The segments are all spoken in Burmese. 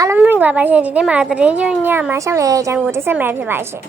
အားလုံးမင်္ဂလာပါရှင်ဒီနေ့မှာသတင်းကျွညမှာရှောက်လေအကြောင်းကိုတင်ဆက်မှာဖြစ်ပါရှင်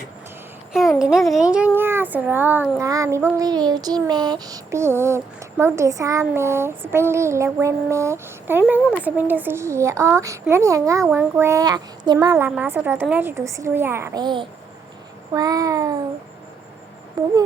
ဟမ်ဒီနေ့သတင်းကျွညဆိုတော့ငါမိဘုံလေးတွေကိုကြည့်မယ်ပြီးရင်မုတ်တွေစားမယ်စပိန်လေးလည်းဝယ်မယ်ဒါပေမဲ့ငါမစပိန်တစ်စီးရှိရအော်လက်ပြန်ငါဝမ်းကွဲညီမလာမဆိုတော့သူနဲ့တူတူစီးလို့ရတာပဲဝေါဘူဘီ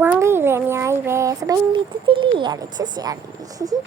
ဝမ်းလေးလည်းအများကြီးပဲစပိန်လေးတိတိလေးရလေချစ်စရာလေးဟိဟိ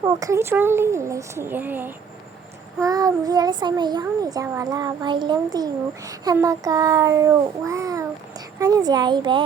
ဟိုခလီထရန်လေးလည်းရှိရဲ ဝါလူတွေကလည်းဆိုင်မရောင်းနေကြပါလားဘာလဲမသိဘူးဟမ်မကာတို့ဝါဖမ်းနေစရာကြီးပဲ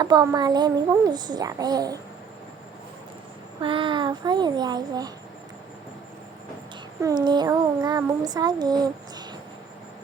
အပေါ်မှာလည်းမိဘုံကြီးရှိတာပဲဝါဖမ်းနေစရာကြီးပဲဟွန်းနေအောင်ငါမုံစားခင်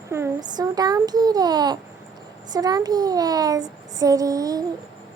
ဟွန်းစူတောင်းပြည့်တဲ့စူတောင်းပြည့်တဲ့ဇေဒီ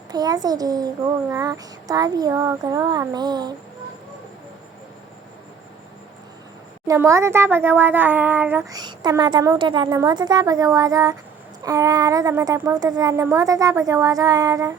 ဖယားဇေဒီကိုငါသွားပြီးတော့ကြောရမယ် နမောတတဗဂဝါသောအရာရောတမတမုဒ္ဒတာနမောတတဗဂဝါသောအရာရောတမတမုဒ္ဒတာနမောတတဗဂဝါသောအရာရော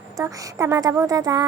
တမတမုဒ္ဒတာ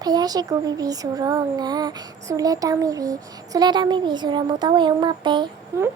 ဖယားရှိကိုပြီးပြီဆိုတော့ငါစူလဲတောင်းမိပြီစူလဲတောင်းမိပြီဆိုတော့မတော်ဝဲအောင်မပဲဟမ်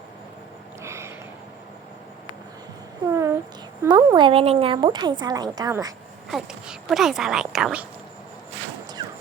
ဟွန်းမုံဝယ်ပဲနဲ့ငါမုတ်ထိုင်စားလိုက်ရင်ကောင်းမလားဟုတ်တယ်မုတ်ထိုင်စားလိုက်ရင်ကောင်းမယ်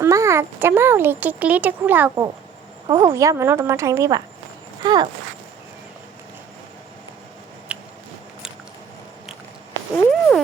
အမကကျမကိုလေကစ်ကလေးတစ်ခုလောက်ကိုဟုတ်ဟုတ်ရမနော်တမထိုင်ပေးပါဟုတ်อืม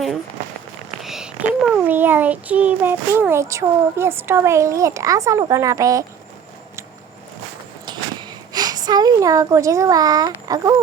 ဒီမုံလေးရလေကြီးပဲပြီးလေချိုးပြီးစတော်ဘယ်ရီလေးရတအားစားလို့ကောင်းတာပဲစားပြီနော်ကိုကျေးဇူးပါအခု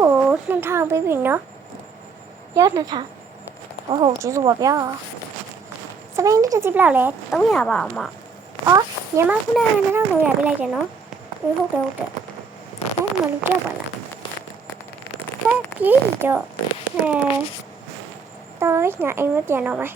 2000ပေးပြီနော် ရနှစ်ထားဟုတ်ဟုတ်ကျေးဇူးပါဗျာစပိန်တစ်စီးဘလောက်လဲ300ပါအမအော်မြန်မာခုနက2300ပေးလိုက်တယ်နော်အေးဟုတ်တယ်ဟုတ်တယ်အဲ့မလူပြောပါလားကဲကြီးတော့အဲတော်ပြီငါအိမ်မပြန်တော့မယ်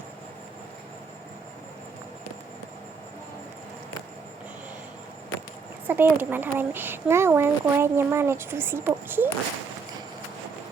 စပိန်ကိုဒီမှာထားလိုက်မယ်ငါဝမ်းကွဲညီမနဲ့တူတူစီးဖို့ဟိ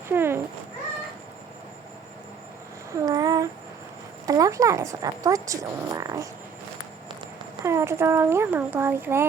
ဟွန်း ငါဘယ် လောက်လှလဲဆိုတာတော့ကြည့်အောင်ပါဟာတော်တော်ညမှောင်သွားပြီပဲ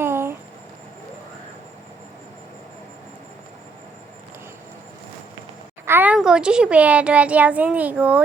အားလုံးကိုကြည့်ရှုပေးတဲ့အတွက်တယောက်ချင်းစီကို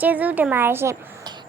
ကျေးဇူးတင်ပါတယ်ရှင်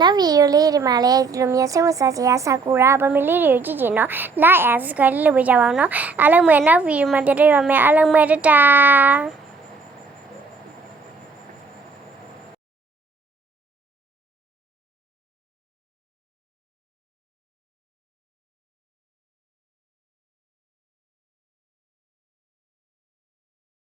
နောက်ဗီဒီယိုလေးဒီမှာလည်းဒီလိုမျိုးဆင်းဝစားစရာဆာကူရာဗမီလေးတွေကိုကြည့်ကြည့်နော် like and subscribe လုပ်ပေးကြပါဦးနော်အားလုံးပဲနောက်ဗီဒီယိုမှာပြန်တွေ့ပါမယ်အားလုံးပဲတတာ